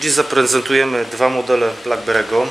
Dziś zaprezentujemy dwa modele BlackBerry'ego,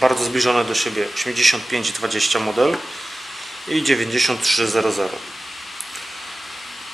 bardzo zbliżone do siebie 8520 model i 9300.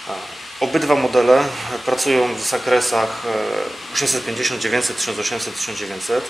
A, Obydwa modele pracują w zakresach e, 850, 900, 1800, 1900.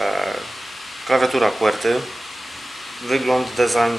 E, Klawiatura QWERTY. Wygląd, design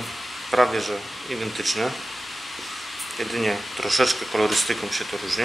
prawie że identyczny. Jedynie troszeczkę kolorystyką się to różni.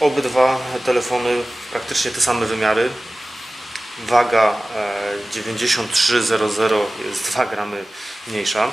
Obydwa telefony praktycznie te same wymiary. Waga e, 9300 jest 2 gramy mniejsza.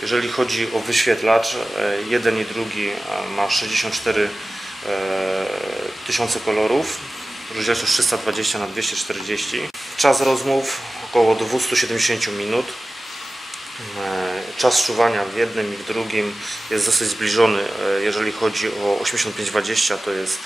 Jeżeli chodzi o wyświetlacz, e, jeden i drugi e, ma 64 e, tysiące kolorów. Rozdzielczość 320 na 240. Czas rozmów około 270 minut. E, Czas czuwania w jednym i w drugim jest dosyć zbliżony. E, Jeżeli chodzi o 8520 to jest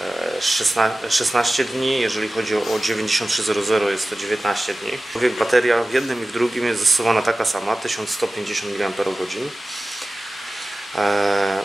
e, 16 16 dni, jeżeli chodzi o 9300 jest to 19 dni. Wiek bateria w jednym i w drugim jest zastosowana taka sama, 1150 mAh.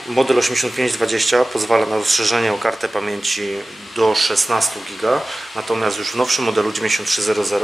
Model 8520 pozwala na rozszerzenie o kartę pamięci do 16 GB, natomiast już w nowszym modelu 9300 e,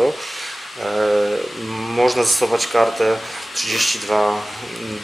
można zastosować kartę 32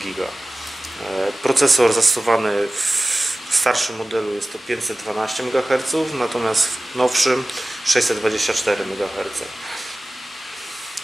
GB. E, Procesor zastosowany w starszym modelu jest to 512 MHz, natomiast w nowszym 624 MHz.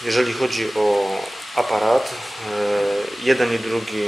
Jeżeli chodzi o aparat, e, jeden i drugi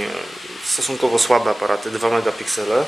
stosunkowo słabe aparaty, 2 megapiksele.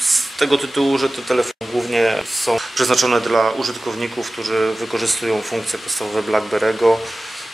Z tego tytułu, że te telefony głównie są przeznaczone dla użytkowników, którzy wykorzystują funkcje podstawowe BlackBerry'ego,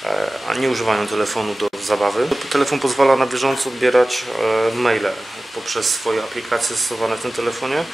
e, a nie używają telefonu do zabawy. Telefon pozwala na bieżąco odbierać e, maile poprzez swoje aplikacje stosowane w tym telefonie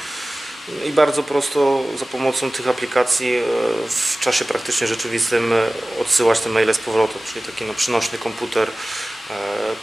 i bardzo prosto za pomocą tych aplikacji e, w czasie praktycznie rzeczywistym e, odsyłać te maile z powrotem, czyli taki no, przynośny komputer e,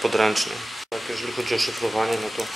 podręczny. Tak, jeżeli chodzi o szyfrowanie, no to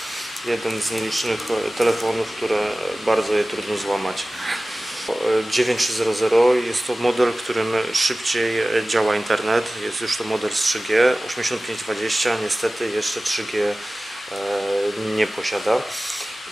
jeden z nielicznych telefonów, które bardzo je trudno złamać. E, 9300 jest to model, którym szybciej działa internet. Jest już to model z 3G. 8520 niestety jeszcze 3G e, nie posiada.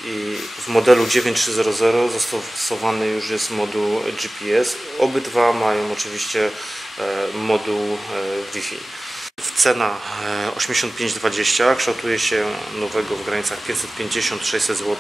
I w modelu 9300 zastosowany już jest moduł GPS. Obydwa mają oczywiście e, moduł e, Wi-Fi. Cena e, 8520 kształtuje się nowego w granicach 550-600 zł.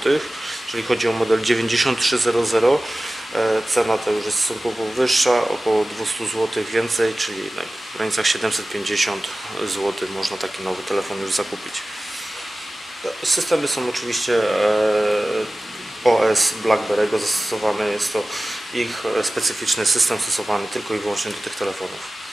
Jeżeli chodzi o model 9300, e, cena ta już jest stosunkowo wyższa, około 200 zł więcej, czyli na- w granicach 750 zł można taki nowy telefon już zakupić. Systemy są oczywiście e, OS BlackBerry'ego zastosowane, jest to ich e, specyficzny system stosowany tylko i wyłącznie do tych telefonów.